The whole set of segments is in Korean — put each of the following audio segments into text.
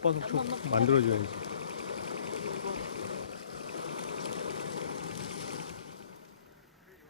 오빠 속초 만들어줘야지.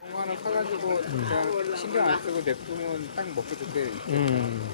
공 하나 사가지고 그냥 신경 안 쓰고 냅두면 딱 먹고 좋대. 음.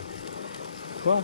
좋아.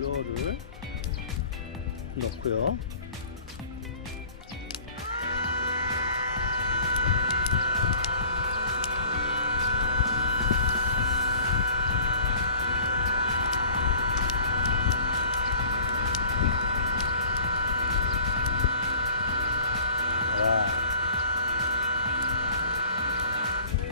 물러를 넣고요.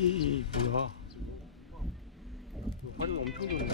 이 뭐야? 화력이 엄청 좋네.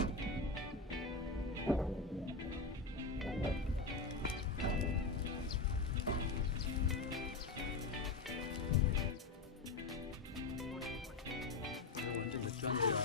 완전 맥주 한 잔이야.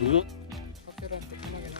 이거 커피한테 편하게 해.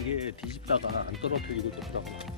이게 뒤집다가 안 떨어뜨리고 떴다고.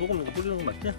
소금 이거 뿌리는 거 맞지?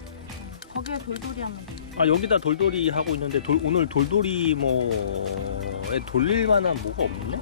거기에 돌돌이 하면 돼. 아 여기다 돌돌이 하고 있는데 돌, 오늘 돌돌이 뭐에 돌릴 만한 뭐가 없네?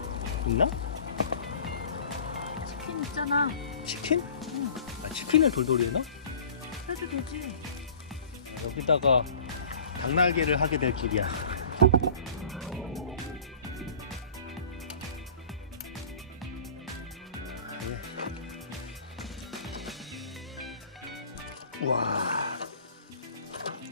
있나? 치킨 있잖아. 치킨? 응. 아 치킨을 돌돌이 해놔? 해도 되지. 여기다가 닭날개를 하게 될 줄이야.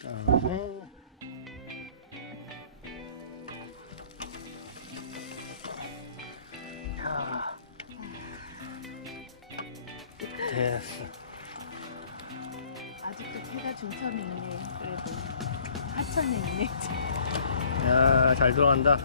그다음에 자. 됐어. 아직도 해가 중천에 있네. 그래도 하천에 있네. 야, 잘 들어간다.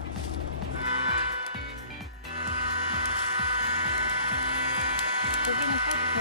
고기는 써도 돼.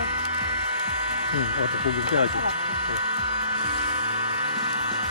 응, 어때? 고기 빼야지. 것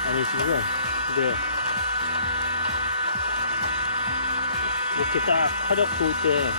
아니, 지금, 이제, 이렇게 딱 화력 좋을 때,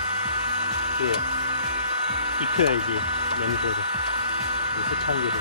그, 입혀야지, 냄새를. 이 세창기를.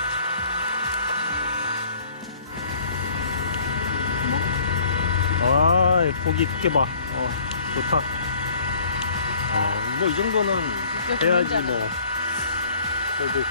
아, 고기 두께 봐. 어, 좋다. 어, 뭐, 이 정도는 해야지, 뭐. 그래도,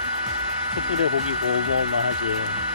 숯불에 고기고, 먹을만 하지.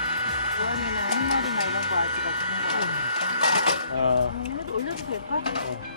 우원이는 흰머리나 이런 거 아직 없는 거 같아. 아. 음, 해도 올려도 될까? 어,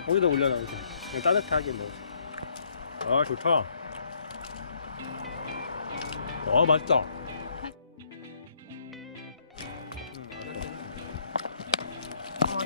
거기다 올려놔도 돼. 그냥 따뜻하게 뭐. 아, 좋다. 아, 맛있다. 어,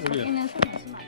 저기는 술 마시면 안 돼.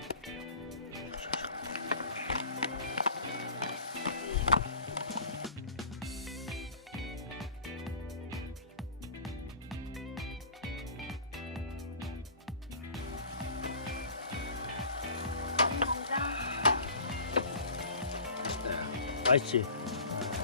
맛있지?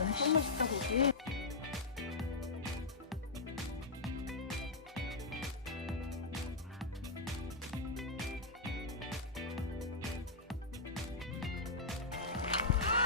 엄청 맛있다 고기.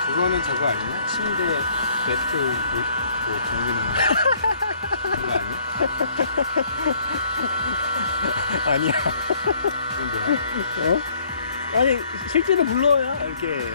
그거는 저거 아니야? 침대 매트 뭐, 뭐 잠그는 거. 그거 아니야? 아니야. 그건 뭐야? 아니, 실제로 불러야 이렇게.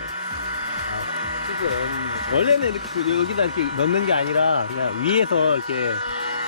원래는 이렇게 그 여기다 이렇게 넣는 게 아니라 그냥 위에서 이렇게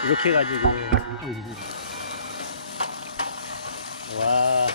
이렇게 해가지고. 와.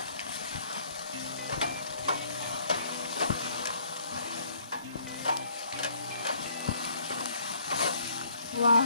와.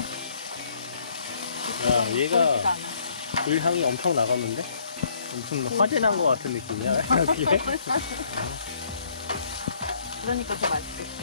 야, 얘가 보이지도 않아. 불향이 엄청 나갔는데? 무슨 화재 난 것 같은 느낌이야. 그러니까 더 맛있겠지.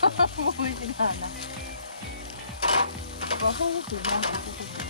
보이지도 않아. 오빠 호흡 불면 맛있겠지.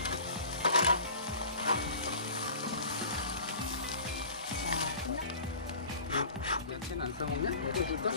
야채는 안 싸먹냐? 야채 줄까?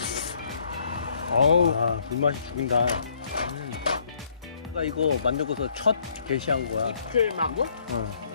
어우, 아, 불맛이 죽인다. 내가 이거 만들고서 첫 게시한 거야. 이틀 망고? 어.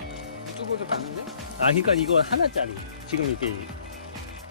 유튜브에서 봤는데? 아, 그러니까 이거 하나짜리. 지금 이게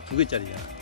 두 개짜리야.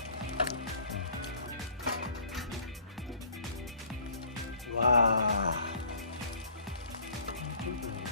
와.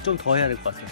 좀 더 해야 될 것 같아.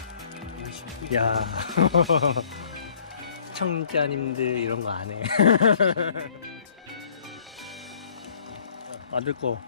야. 시청자님들 이런 거 안 해. 만들 거.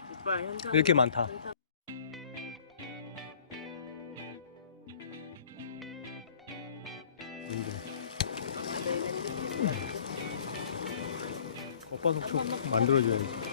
이렇게 많다. 오빠 속촉 만들어줘야지.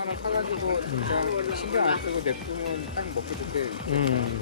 하나 사가지고 그냥 신경 안 쓰고 냅두면 딱 먹게 될때 음.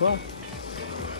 좋아.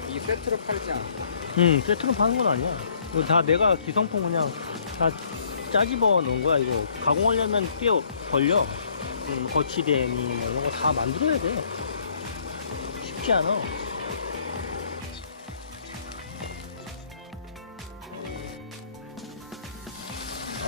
이 세트로 팔지 않아. 응, 세트로 파는 건 아니야. 이거 다 내가 기성품 그냥 다 짜집어 놓은 거야. 이거 가공하려면 꽤 걸려. 음, 거치대니 뭐 이런 거 다 만들어야 돼. 쉽지 않아.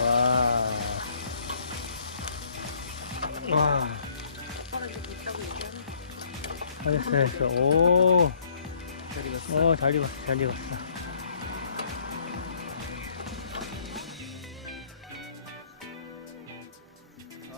와. 와. 잘했어, 잘했어. 오. 잘 익었어. 어, 잘 익었어, 잘 익었어.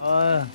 아,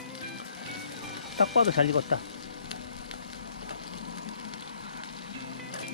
딱 봐도 잘 익었다.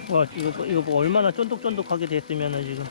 와, 이거, 봐- 이거 뭐 얼마나 쫀득쫀득하게 됐으면은 지금.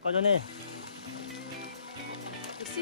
아까 전에 그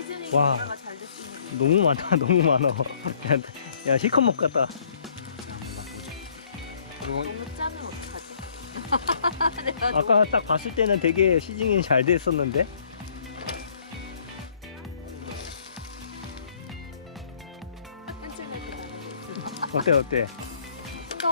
시즈닝 와. 잘 너무 많다, 너무 많아. 야, 야 실컷 먹겠다. 그리고 너무 짜면 어떡하지? 내가 너무 아까 딱 봤을 때는 되게 시징이 잘 됐었는데. 어때, 어때? 또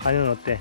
간은 어때?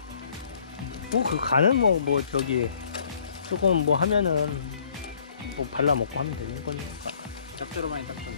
뭐 그 간은 뭐 뭐 저기 조금 뭐 하면은 뭐 발라 먹고 하면 되는 거니까. 짭조름 많이 딱 좋네.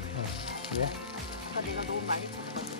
그래? 아까 내가 너무 많이 쳤거든.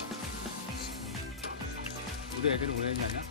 우리 애들은 왜 했냐냐?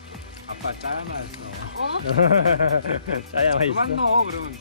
아빠 짜야만 했어. 어? 짜야만 그만 있어. 넣어 그러면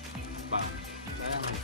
막 짜야만 있어.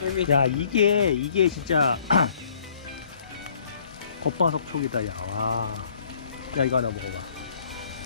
햄이 야 이게 이게 진짜 겉바속 촉이다 야 와. 야 이거 하나 먹어봐.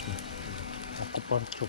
응. 어, 겉바속 촉.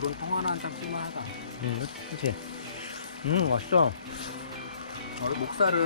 물은 통 하나 한장 쓸만하다. 응, 그렇지. 음 맛있어. 어, 목살은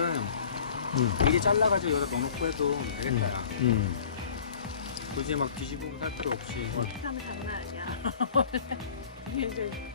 음. 미리 잘라가지고 여기다 넣어놓고 해도 되겠다. 야. 음. 굳이 막 뒤집으면 살 필요 없이. 하면 장난 아니야. 이게 이제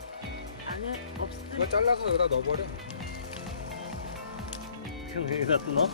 안에 없을 이거 잘라서 여기다 넣어버려. 그럼 여기다 또 넣어?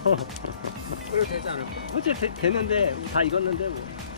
그래도 되지 않을까? 어째 되, 되는데 다 익었는데 뭐.